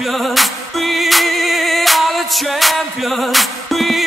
champions. We are the champions. We